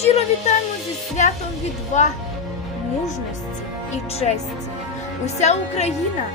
Щиро вітаємо зі святом відваги, мужності і честі. Уся Україна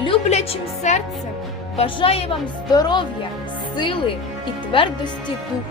люблячим серцем бажає вам здоров'я, сили і твердості духу,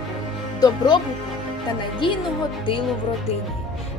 добробуту та надійного тилу в родині.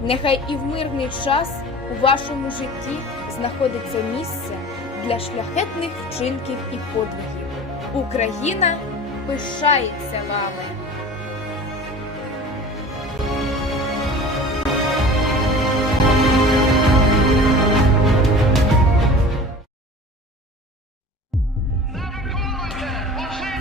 Нехай і в мирний час у вашому житті знаходиться місце для шляхетних вчинків і подвигів. Україна пишається вами.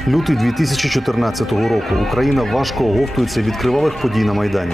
Лютий 2014 року Україна важко оговтується від кривавих подій на Майдані.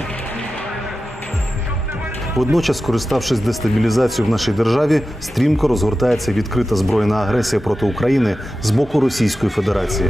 Водночас, скориставшись дестабілізацією в нашій державі, стрімко розгортається відкрита збройна агресія проти України з боку Російської Федерації.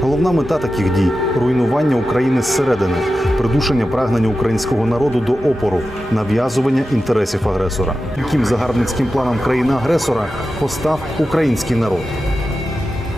Головна мета таких дій руйнування України зсередини, придушення прагнення українського народу до опору, нав'язування інтересів агресора. Яким загарбницьким планом країни-агресора постав український народ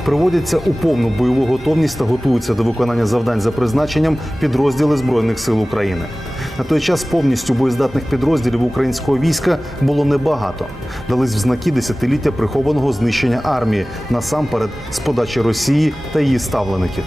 приводяться у повну бойову готовність та готуються до виконання завдань за призначенням підрозділи збройних сил України. На той час повністю боєздатних підрозділів українського війська було небагато. Дались в знаки десятиліття прихованого знищення армії насамперед з подачі Росії та її ставлеників.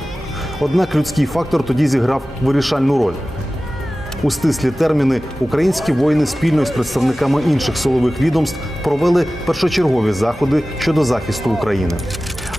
Однак людський фактор тоді зіграв вирішальну роль. У стислі терміни українські воїни спільно з представниками інших силових відомств провели першочергові заходи щодо захисту України.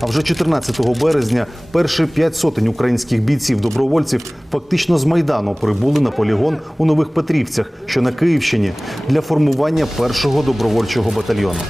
А вже 14 березня перші п'ять сотень українських бійців-добровольців фактично з майдану прибули на полігон у Нових Петрівцях, що на Київщині, для формування першого добровольчого батальйону.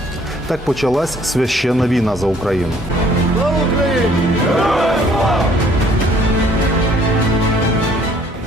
Так почалась священна війна за Україну.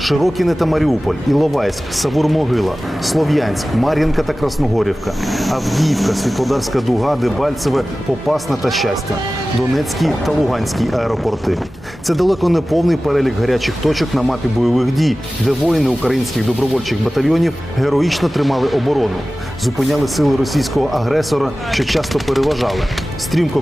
Широкіне та Маріуполь, Іловайськ, Савур-Могила, Слов'янськ, Мар'їнка та Красногорівка, Авдіївка, Світлодарська Дуга, Дебальцеве, Попасна та Щастя, Донецький та Луганський аеропорти. Це далеко не повний перелік гарячих точок на мапі бойових дій, де воїни українських добровольчих батальйонів героїчно тримали оборону, зупиняли сили російського агресора, що часто переважали, стрімко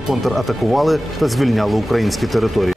контратакували та звільняли українські території.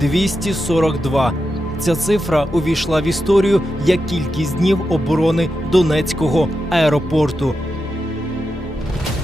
242. Ця цифра увійшла в історію як кількість днів оборони Донецького аеропорту.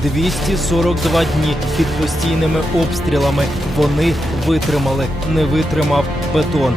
242 дні під постійними обстрілами вони витримали, не витримав бетон.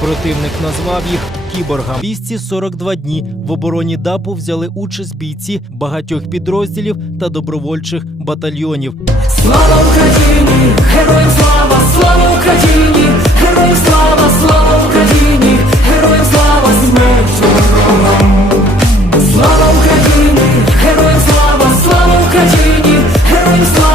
Противник назвав їх кіборгами. 242 дні в обороні ДАПу взяли участь бійці багатьох підрозділів та добровольчих батальйонів. Слава Україні! Героям слава! Слава Україні! Героям слава! Слава